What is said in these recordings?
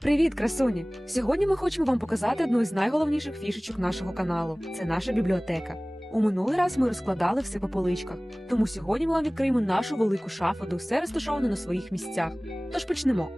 Привіт, красуні! Сьогодні ми хочемо вам показати одну із найголовніших фішечок нашого каналу. Це наша бібліотека. У минулий раз ми розкладали все по поличках, тому сьогодні ми вам відкриємо нашу велику шафу, де все розташовано на своїх місцях. Тож почнемо.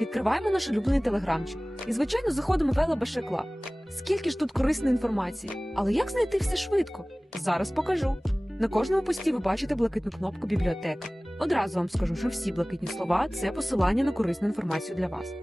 Відкриваємо наш улюблений телеграмчик і, звичайно, заходимо в Клаб. Скільки ж тут корисної інформації, але як знайти все швидко? Зараз покажу. На кожному пості ви бачите блакитну кнопку бібліотека. Одразу вам скажу, що всі блакитні слова це посилання на корисну інформацію для вас.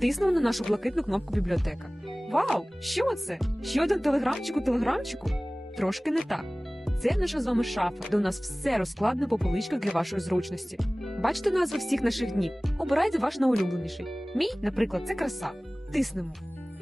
Тиснемо на нашу блакитну кнопку бібліотека. Вау! Що це? Ще один телеграмчик у телеграмчику? Трошки не так. Це наша з вами шафа, де у нас все розкладено по поличках для вашої зручності. Бачите назви всіх наших днів. Обирайте ваш найулюбленіший. Мій, наприклад, це краса. Тиснемо.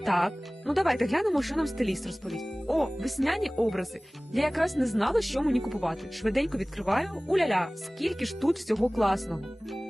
Так, ну давайте глянемо, що нам стиліст розповість. О, весняні образи. Я якраз не знала, що мені купувати. Швиденько відкриваю. Уля-ля, скільки ж тут всього класного.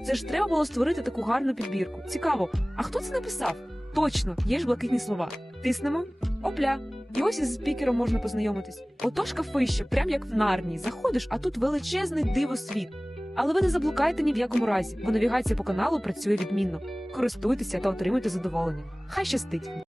Це ж треба було створити таку гарну підбірку. Цікаво, а хто це написав? Точно, є ж блакитні слова. Тиснемо. Опля. І ось із спікером можна познайомитись. Ото шкафище, прям як в нарнії. Заходиш, а тут величезний дивосвіт. Але ви не заблукайте ні в якому разі, бо навігація по каналу працює відмінно. Користуйтеся та отримуйте задоволення. Хай щастить!